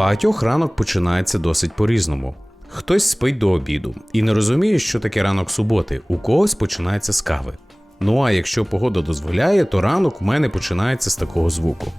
багатьох ранок починається досить по-різному. Хтось спить до обіду і не розуміє, що таке ранок суботи, у когось починається з кави. Ну а якщо погода дозволяє, то ранок у мене починається з такого звуку.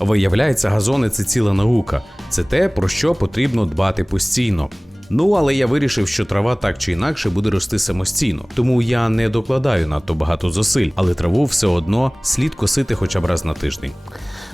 Виявляється, газони це ціла наука. Це те, про що потрібно дбати постійно. Ну, але я вирішив, що трава так чи інакше буде рости самостійно, тому я не докладаю надто багато зусиль, але траву все одно слід косити хоча б раз на тиждень.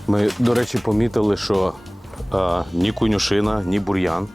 Ми, до речі, помітили, що а, ні конюшина, ні бур'ян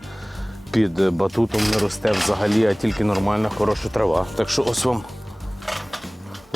під батутом не росте взагалі, а тільки нормальна хороша трава. Так що ось вам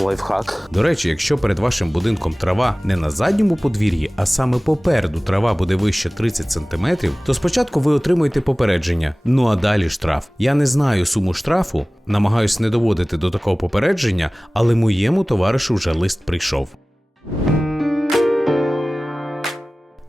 лайфхак. До речі, якщо перед вашим будинком трава не на задньому подвір'ї, а саме попереду трава буде вище 30 см, то спочатку ви отримуєте попередження. Ну а далі штраф. Я не знаю суму штрафу, намагаюсь не доводити до такого попередження, але моєму товаришу вже лист прийшов.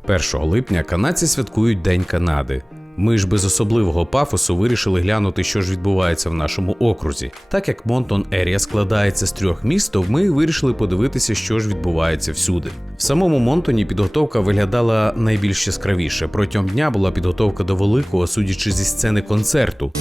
1 липня канадці святкують День Канади. Ми ж без особливого пафосу вирішили глянути, що ж відбувається в нашому окрузі. Так як Монтон Ерія складається з трьох міст, то ми вирішили подивитися, що ж відбувається всюди. В самому Монтоні підготовка виглядала найбільш яскравіше. Протягом дня була підготовка до великого, судячи зі сцени концерту.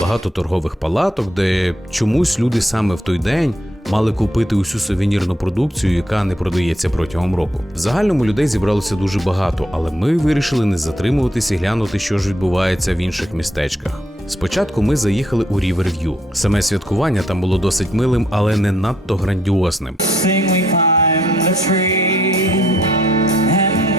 багато торгових палаток, де чомусь люди саме в той день мали купити усю сувенірну продукцію, яка не продається протягом року. В загальному людей зібралося дуже багато, але ми вирішили не затримуватися і глянути, що ж відбувається в інших містечках. Спочатку ми заїхали у Ріверв'ю. Саме святкування там було досить милим, але не надто грандіозним. Sing we climb the tree,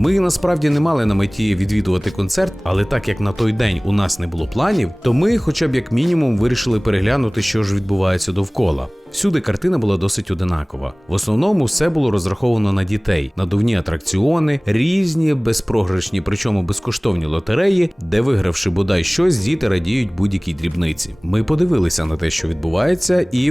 Ми насправді не мали на меті відвідувати концерт, але так як на той день у нас не було планів, то ми, хоча б як мінімум, вирішили переглянути, що ж відбувається довкола. Всюди картина була досить одинакова. В основному все було розраховано на дітей, надувні атракціони, різні безпрограшні, причому безкоштовні лотереї, де вигравши бодай щось, діти радіють будь-якій дрібниці. Ми подивилися на те, що відбувається, і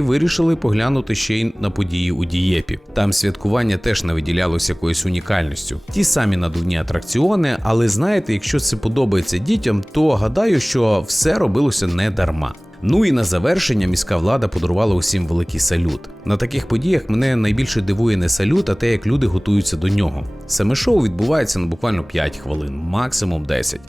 вирішили поглянути ще й на події у Дієпі. Там святкування теж не виділялося якоюсь унікальністю. Ті самі надувні атракціони, але знаєте, якщо це подобається дітям, то гадаю, що все робилося не дарма. Ну і на завершення міська влада подарувала усім великий салют. На таких подіях мене найбільше дивує не салют, а те, як люди готуються до нього. Саме шоу відбувається на буквально 5 хвилин, максимум 10.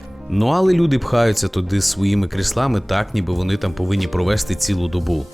Ну але люди пхаються туди своїми кріслами так, ніби вони там повинні провести цілу добу.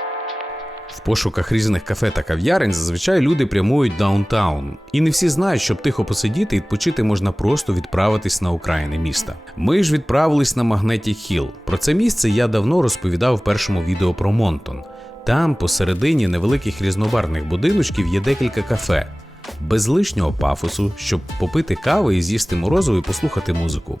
Пошуках різних кафе та кав'ярень зазвичай люди прямують даунтаун, і не всі знають, щоб тихо посидіти і відпочити можна просто відправитись на окраїни міста. Ми ж відправились на Магнеті Хіл. Про це місце я давно розповідав в першому відео про Монтон. Там, посередині невеликих різнобарних будиночків, є декілька кафе. Без лишнього пафосу, щоб попити кави і з'їсти морозиво і послухати музику.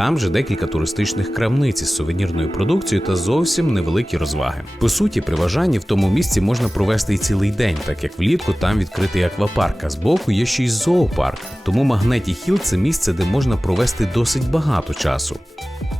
Там же декілька туристичних крамниць із сувенірною продукцією та зовсім невеликі розваги. По суті, при бажанні в тому місці можна провести і цілий день, так як влітку там відкритий аквапарк, а збоку є ще й зоопарк. Тому Магнеті Хіл це місце, де можна провести досить багато часу.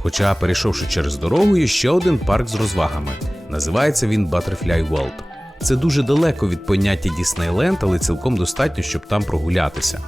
Хоча, перейшовши через дорогу, є ще один парк з розвагами. Називається він Butterfly World. Це дуже далеко від поняття Діснейленд, але цілком достатньо, щоб там прогулятися.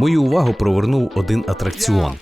Мою увагу привернув один атракціон.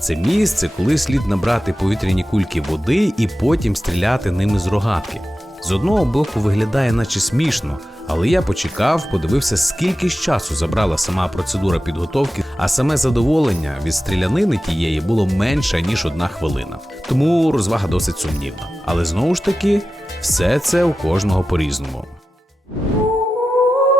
Це місце, коли слід набрати повітряні кульки води і потім стріляти ними з рогатки. З одного боку виглядає наче смішно, але я почекав, подивився, скільки ж часу забрала сама процедура підготовки, а саме задоволення від стрілянини тієї було менше ніж одна хвилина. Тому розвага досить сумнівна. Але знову ж таки, все це у кожного по-різному.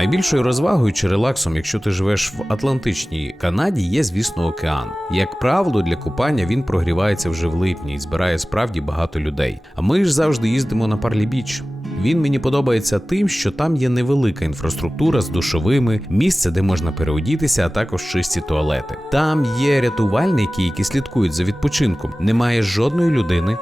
Найбільшою розвагою чи релаксом, якщо ти живеш в Атлантичній Канаді, є, звісно, океан. Як правило, для купання він прогрівається вже в липні і збирає справді багато людей. А ми ж завжди їздимо на Парлі Біч. Він мені подобається тим, що там є невелика інфраструктура з душовими, місце, де можна переодітися, а також чисті туалети. Там є рятувальники, які слідкують за відпочинком. Немає жодної людини,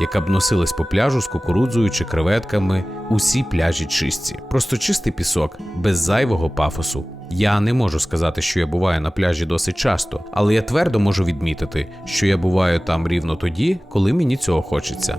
яка б носилась по пляжу з кукурудзою чи креветками. Усі пляжі чисті, просто чистий пісок, без зайвого пафосу. Я не можу сказати, що я буваю на пляжі досить часто, але я твердо можу відмітити, що я буваю там рівно тоді, коли мені цього хочеться.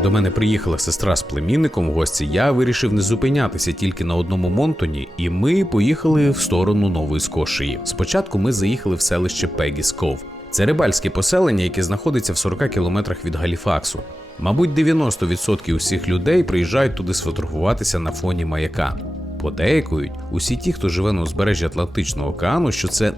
До мене приїхала сестра з племінником в гості, я вирішив не зупинятися тільки на одному Монтоні, і ми поїхали в сторону Нової Скошії. Спочатку ми заїхали в селище Пегіс Ков. Це рибальське поселення, яке знаходиться в 40 кілометрах від Галіфаксу. Мабуть, 90% усіх людей приїжджають туди сфотографуватися на фоні маяка. Подейкують усі ті, хто живе на узбережжі Атлантичного океану, що це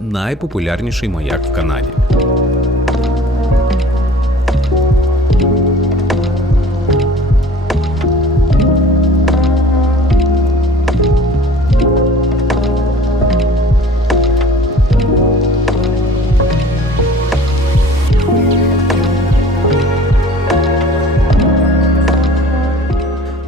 найпопулярніший маяк в Канаді.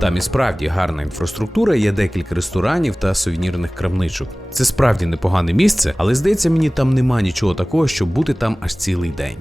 Там і справді гарна інфраструктура, є декілька ресторанів та сувенірних крамничок. Це справді непогане місце, але здається, мені там нема нічого такого, щоб бути там аж цілий день.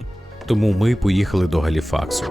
Тому ми поїхали до Галіфаксу.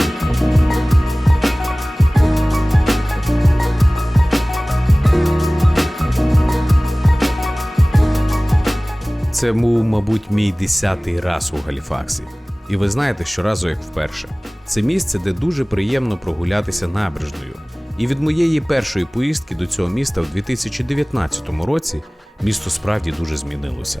Це був, мабуть, мій десятий раз у Галіфаксі. І ви знаєте, щоразу як вперше. Це місце, де дуже приємно прогулятися набережною. І від моєї першої поїздки до цього міста в 2019 році місто справді дуже змінилося.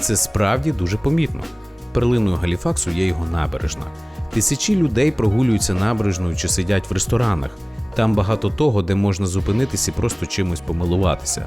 Це справді дуже помітно. Перлиною Галіфаксу є його набережна. Тисячі людей прогулюються набережною чи сидять в ресторанах. Там багато того, де можна зупинитися і просто чимось помилуватися.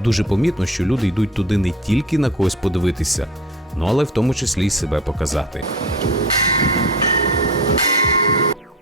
Дуже помітно, що люди йдуть туди не тільки на когось подивитися, ну але в тому числі й себе показати.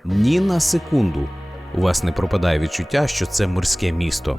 Ні на секунду у вас не пропадає відчуття, що це морське місто.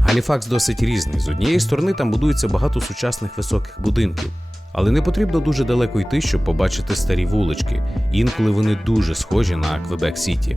Галіфакс досить різний. З однієї сторони там будується багато сучасних високих будинків, але не потрібно дуже далеко йти, щоб побачити старі вулички. Інколи вони дуже схожі на Квебек Сіті.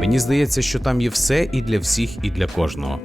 Мені здається, що там є все і для всіх, і для кожного.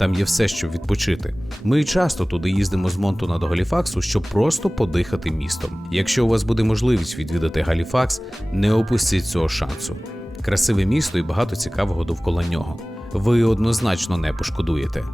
Там є все, щоб відпочити. Ми часто туди їздимо з Монтона до Галіфаксу, щоб просто подихати містом. Якщо у вас буде можливість відвідати Галіфакс, не опустіть цього шансу. Красиве місто і багато цікавого довкола нього. Ви однозначно не пошкодуєте.